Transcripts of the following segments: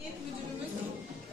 Emniyet Müdürümüz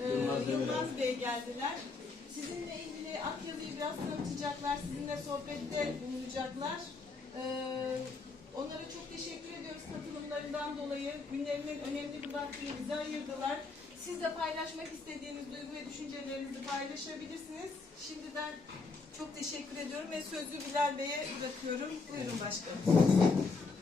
e, Yılmaz Bey geldiler. Sizinle ilgili Akyazı'yı biraz tanıtacaklar, sizinle sohbette bulunacaklar. E, onlara çok teşekkür ediyoruz katılımlarından dolayı. Günlerinin önemli bir vaktini bize ayırdılar. Siz de paylaşmak istediğiniz duygu ve düşüncelerinizi paylaşabilirsiniz. Şimdiden çok teşekkür ediyorum ve sözü Bilal Bey'e bırakıyorum. Buyurun başkanım.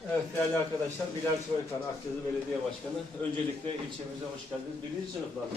Evet değerli arkadaşlar, Bilal Soykan, Akçazı Belediye Başkanı. Öncelikle ilçemize hoş geldiniz. Birinci sınıflar mı?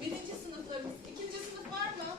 Birinci sınıflarımız. İkinci sınıf var mı?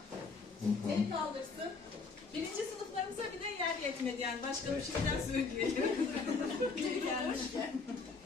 El kaldırsın. Birinci sınıflarımıza bir de yer yetmedi yani. Başkanım şimdiden söyleyelim. Gelmişken.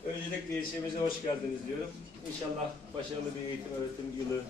Öncelikle ilçemize hoş geldiniz diyorum. İnşallah başarılı bir eğitim öğretim yılı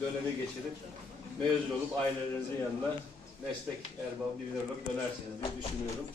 dönemi geçirip mezun olup ailelerinizin yanına meslek erbabı bir olarak dönersiniz diye düşünüyorum,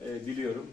e, diliyorum.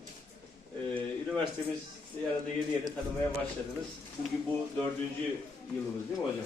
E, üniversitemiz yani de yeni yeni tanımaya başladınız. Bugün bu dördüncü yılımız değil mi hocam?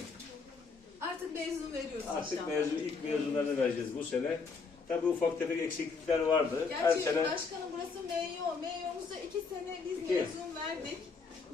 Artık mezun veriyoruz Artık inşallah. mezun, ilk mezunlarını vereceğiz bu sene. Tabii ufak tefek eksiklikler vardı. Her Gerçi sene başkanım burası MEYO. MEYO'muzda iki sene biz İki. mezun verdik.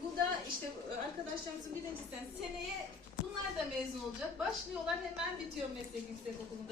Bu da işte arkadaşlarımızın birinci sene. Seneye bunlar da mezun olacak. Başlıyorlar hemen bitiyor meslek yüksekokulu'ndaki öğrencimiz.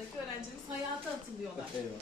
Hayata atılıyorlar. Eyvallah.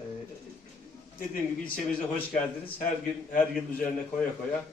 Ee, dediğim gibi ilçemize hoş geldiniz. Her gün, her yıl üzerine koya koya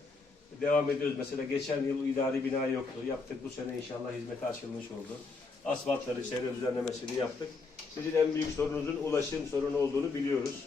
devam ediyoruz. Mesela geçen yıl idari bina yoktu. Yaptık bu sene inşallah hizmete açılmış oldu. Asfaltları, çevre düzenlemesini yaptık. Sizin en büyük sorununuzun ulaşım sorunu olduğunu biliyoruz.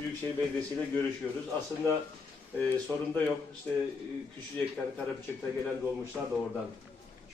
Büyükşehir Belediyesi ile görüşüyoruz. Aslında e, sorun da yok. İşte e, Küçücek'ten, Karapıçık'ta gelen dolmuşlar da oradan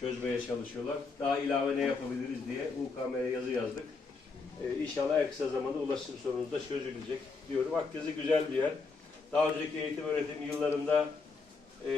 çözmeye çalışıyorlar. Daha ilave ne yapabiliriz diye UKM'ye yazı yazdık. Ee, inşallah en kısa zamanda ulaşım sorunumuz da çözülecek diyorum. Akgezi güzel bir yer. Daha önceki eğitim öğretim yıllarında e,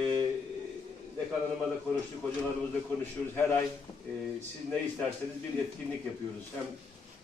dekan hanımla da konuştuk, hocalarımızla konuşuyoruz. Her ay e, siz ne isterseniz bir etkinlik yapıyoruz. Hem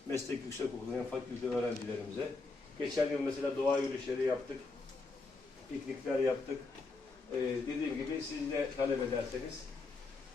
meslek yüksekokulu hem fakülte öğrencilerimize. Geçen yıl mesela doğa yürüyüşleri yaptık, piknikler yaptık. E, dediğim gibi siz de talep ederseniz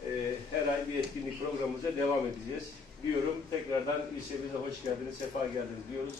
e, her ay bir etkinlik programımıza devam edeceğiz diyorum. Tekrardan ilçemize hoş geldiniz, sefa geldiniz diyoruz.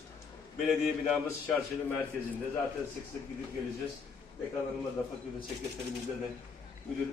Belediye binamız çarşının merkezinde. Zaten sık sık gidip geleceğiz. Dekan Hanım'la fakülte sekreterimizle de müdür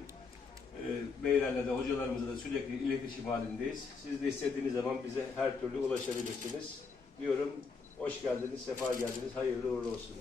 e, beylerle de hocalarımızla da sürekli iletişim halindeyiz. Siz de istediğiniz zaman bize her türlü ulaşabilirsiniz diyorum. Hoş geldiniz, sefa geldiniz. Hayırlı uğurlu olsun.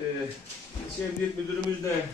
Ee, Emniyet Müdürümüz de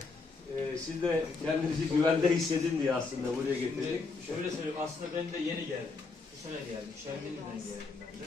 e, siz de kendinizi güvende hissedin diye aslında buraya getirdik. Şimdi şöyle söyleyeyim aslında ben de yeni geldim. Bu sene geldim. Şermin'den geldim ben de.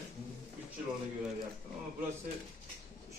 Üç yıl orada görev yaptım ama burası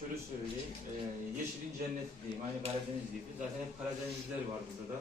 şöyle söyleyeyim. E, yeşilin cenneti diyeyim. Aynı Karadeniz gibi. Zaten hep Karadenizliler var burada da.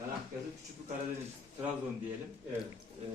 Yani Akgazı küçük bir Karadeniz, Trabzon diyelim. Evet. E,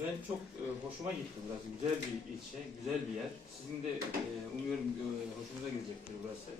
ben çok e, hoşuma gitti burası. Güzel bir ilçe, güzel bir yer. Sizin de e, umuyorum e, hoşunuza gidecektir burası.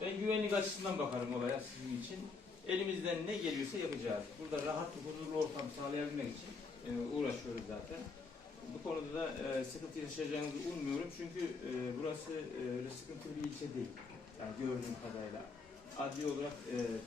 Ben güvenlik açısından bakarım olaya sizin için. Elimizden ne geliyorsa yapacağız. Burada rahat, huzurlu ortam sağlayabilmek için e, uğraşıyoruz zaten. Bu konuda da e, sıkıntı yaşayacağınızı ummuyorum. Çünkü e, burası e, sıkıntılı bir ilçe değil. Yani gördüğüm kadarıyla. Adli olarak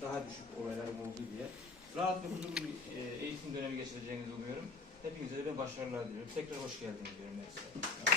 daha düşük olayların olduğu bir yer. Rahat ve huzurlu bir eğitim dönemi geçireceğinizi umuyorum. Hepinize de ben başarılar diliyorum. Tekrar hoş geldiniz diyorum ben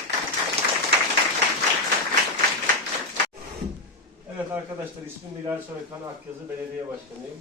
Evet arkadaşlar ismim Bilal Soykan Akyazı Belediye Başkanıyım.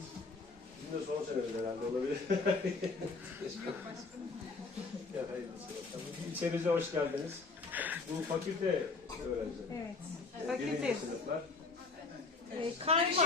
Bizim de son senemiz herhalde olabilir. Ya, hayırlısı bakalım. İlçemize hoş geldiniz. Bu fakülte öğrencileri. Evet. Ee, birinci Fakülte. sınıflar. Ee, karma.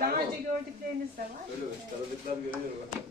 Daha önce gördükleriniz de var. Öyle mi? Tanıdıklar görünüyor bak.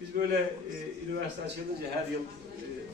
Biz böyle e, üniversite açılınca her yıl e,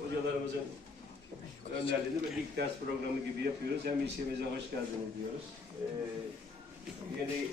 hocalarımızın önderliğinde böyle ilk ders programı gibi yapıyoruz. Hem ilçemize hoş geldiniz diyoruz. E, yeni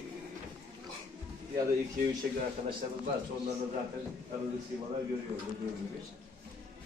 ya da ikiye üçe giden arkadaşlarımız varsa onları da zaten tanıdık simalar görüyoruz dediğim gibi.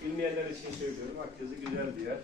Bilmeyenler için söylüyorum. Akyazı güzel bir yer.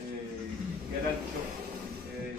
E, gelen çok e,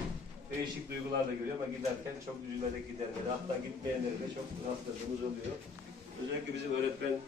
değişik duygular da görüyor ama giderken çok üzülerek gidenleri, hatta gitmeyenleri de çok rastladığımız oluyor. Özellikle bizim öğretmen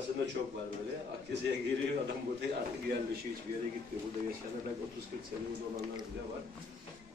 camiasında çok var böyle. Akgeze'ye geliyor adam burada artık yerleşiyor hiçbir yere gitmiyor. Burada yaşayanlar belki 30-40 sene burada olanlar bile var.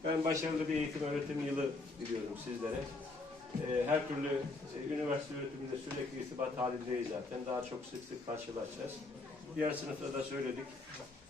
Ben başarılı bir eğitim öğretim yılı diliyorum sizlere. E, her türlü e, üniversite öğretiminde sürekli irtibat halindeyiz zaten. Daha çok sık sık karşılaşacağız. Diğer sınıfta da söyledik.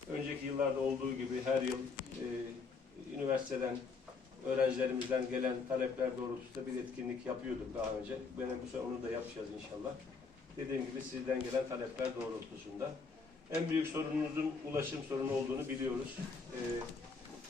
Önceki yıllarda olduğu gibi her yıl e, üniversiteden öğrencilerimizden gelen talepler doğrultusunda bir etkinlik yapıyorduk daha önce. Benim bu sene onu da yapacağız inşallah. Dediğim gibi sizden gelen talepler doğrultusunda. En büyük sorunumuzun ulaşım sorunu olduğunu biliyoruz. Ee,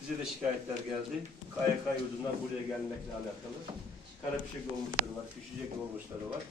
bize de şikayetler geldi. KYK yurdundan buraya gelmekle alakalı. Karapüşek olmuşları var, küçücek olmuşları var.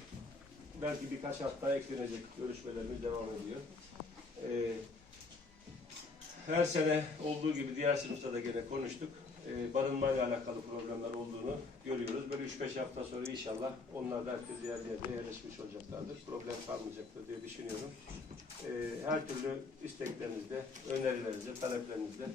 Belki birkaç hafta eklenecek görüşmelerimiz devam ediyor. Ee, her sene olduğu gibi diğer sınıfta da gene konuştuk. Ee, barınmayla alakalı problemler olduğunu görüyoruz. Böyle 3-5 hafta sonra inşallah onlar da herkes yer yerde yerleşmiş olacaklardır. Problem kalmayacaktır diye düşünüyorum. Ee, her türlü isteklerinizde, önerilerinizde, taleplerinizde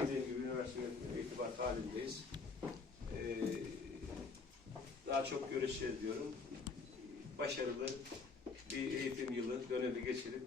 dediğim gibi üniversite itibar halindeyiz. Ee, daha çok görüşeceğiz diyorum. Başarılı bir eğitim yılı dönemi geçirip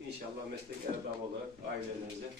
inşallah meslek erbabı olarak ailelerinize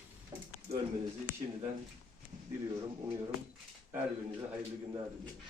dönmenizi şimdiden diliyorum, umuyorum. Her birinize hayırlı günler diliyorum.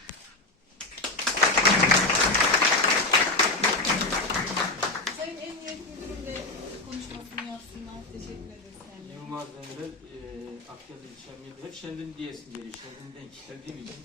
Sayın Emniyet Müdürüm de konuşmasını yapsınlar. Teşekkür ederiz. Yılmaz Demirel, e, Akyazı ilçemiydi. Hep Şendin diyesim geliyor. Şendin'den geldiğim için.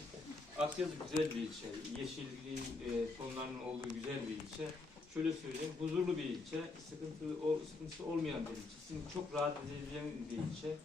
Akyazı güzel bir ilçe. Yeşilliğin e, tonlarının olduğu güzel bir ilçe. Şöyle söyleyeyim, huzurlu bir ilçe. Sıkıntı, o, sıkıntısı olmayan bir ilçe. Sizin çok rahat edeceğiniz bir ilçe.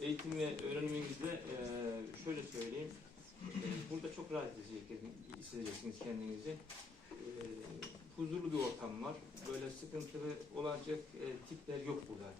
Eğitim ve öğrenimimizde e, şöyle söyleyeyim. e, burada çok rahat edecek, hissedeceksiniz kendinizi. E, huzurlu bir ortam var. Böyle sıkıntılı olacak tipler yok burada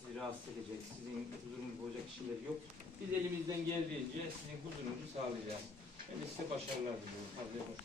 sizi rahatsız edecek, sizin huzurunuzu bozacak kişiler yok. Biz elimizden geldiğince sizin huzurunuzu sağlayacağız. Ben size başarılar diliyorum. Fazla hoş.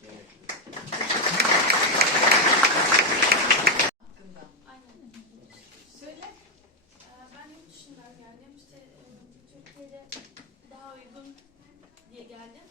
Hakkında. Aynen. Söyle. Ee, Ben yurt dışından geldim. İşte e, Türkiye'de daha uygun diye geldim.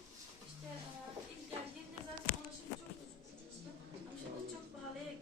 İşte e, ilk geldiğimde zaten ulaşım çok ucuzdu. Ama şimdi çok pahalıya e,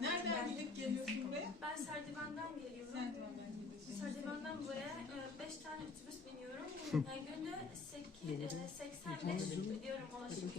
Nereden gidip geliyorsun buraya? Ben Serdivan'dan geliyorum. Serdivan'dan gidiyorsun. Serdivan'dan buraya 5 tane otobüs biniyorum. Yani günde 8, 85 ödüyorum ulaşım.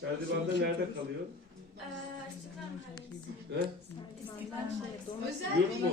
Serdivan'da nerede kalıyor? Ee, İstiklal Mahallesi. He? Özel bir mu?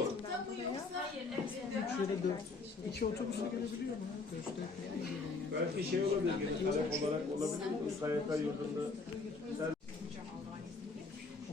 dört, iki otobüsle gelebiliyor mu? Belki şey olabilir, talep olarak olabilir mi? KYK yurdunda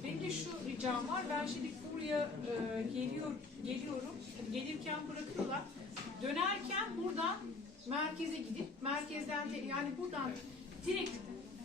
Benim de şu ricam var. Ben şimdi buraya e, geliyor, geliyorum. Gelirken bırakıyorlar. Dönerken buradan merkeze gidip merkezden de yani buradan direkt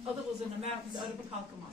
Adapazarı'na merkeze araba kalkamaz.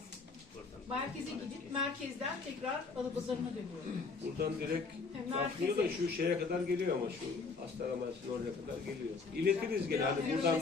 Merkeze gidip merkezden tekrar Adapazarı'na dönüyorum. buradan direkt kalkmıyor da merkeze şu şeye kadar geliyor ama şu hastane merkezine oraya kadar geliyor. İletiriz gene hani buradan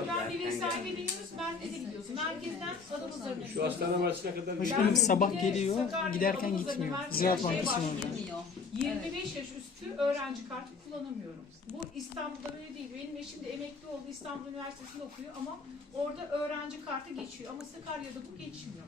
Buradan bir vesaire veriyoruz, merkeze gidiyorsun. Merkezden Adapazarı'na şu hastane merkezine kadar geliyor. geldin. sabah geliyor, Sakarya'da giderken Adapazarı'na gitmiyor. merkeze Ziraat şeye Bankası'nın başvuruyorum. 25 yaş üstü öğrenci kartı kullanamıyorum. Bu İstanbul'da böyle değil. Benim eşim de emekli oldu. İstanbul Üniversitesi'nde okuyor ama orada öğrenci kartı geçiyor. Ama Sakarya'da bu geçmiyor.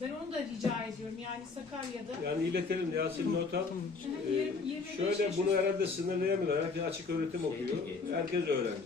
Ben onu da rica ediyorum. Yani Sakarya'da Yani iletelim Yasin not al. Ee, şöyle bunu herhalde sınırlayamıyorlar. Herkes açık öğretim okuyor. Herkes öğrenci.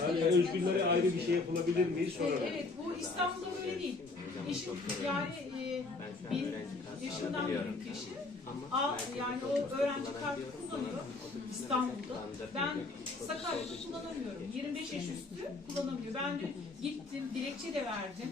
Yani özgürlere ayrı bir şey yapılabilir mi? Soralım. Evet, bu İstanbul'da böyle değil. Eşim yani e, bin yaşından büyük eşi. A, yani o öğrenci kartı kullanıyor İstanbul'da. Ben Sakarya'da kullanamıyorum. 25 yaş üstü kullanamıyor. Ben de gittim, dilekçe de verdim.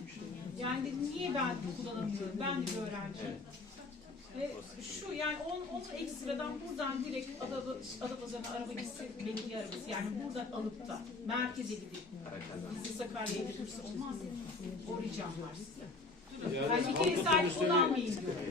Yani dedim niye ben kullanamıyorum? Ben de bir öğrenciyim. Ve şu yani on, onu ekstradan buradan direkt Adapa, Adapazarı'na araba gitse belediye arabası yani buradan alıp da merkeze gidip bizi Sakarya'ya götürse olmaz mı? O ricam var size. Yani Ben bir kere sahip kullanmayayım diyorum.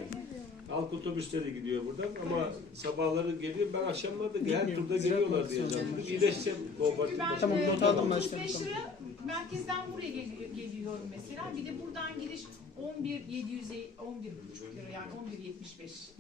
Halk otobüsleri gidiyor buradan ama sabahları geliyor. Ben akşamları da her turda geliyorlar diye zannediyorum. İyileşeceğim Çünkü ben Tamam, e, not aldım 35 başkanım. lira merkezden buraya gel- geliyorum mesela. Bir de buradan gidiş 11 700'e 11 buçuk lira yani 11.75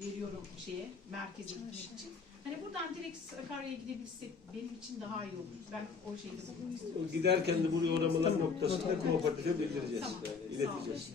veriyorum şeye merkeze gitmek için. Hani buradan direkt Sakarya'ya gidebilsek benim için daha iyi olur. Ben o şeyde bulunmak istiyorum. Giderken de buraya uğramalar noktasında kooperatife bildireceğiz. Yani, ileteceğiz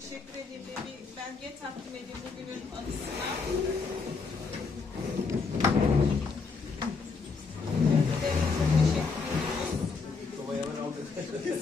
teşekkür edeyim ve bir belge takdim edeyim bugünün anısına.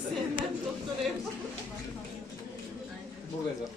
Senden doktora yapalım. Bu kadar.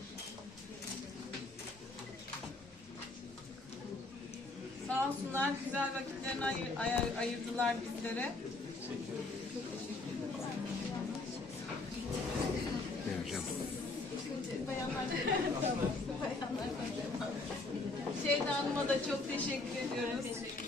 Sağ olsunlar, güzel vakitlerini ayır, ayır, ayırdılar bizlere. Teşekkür ederim. Hocam önce. Bayanlardan Bayanlardan. Şeyda Hanım'a da çok teşekkür ediyoruz.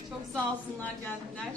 Çok sağ olsunlar geldiler.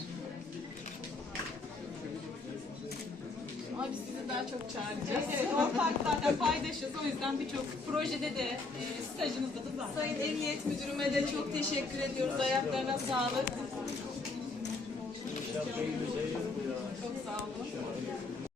Abi sizi daha çok çağıracağız. Evet, ortak zaten paylaşıyoruz. O yüzden birçok projede de, e, stajınızda da zaten. Sayın Emniyet Müdürüme de çok teşekkür ediyoruz. Ayaklarına sağlık.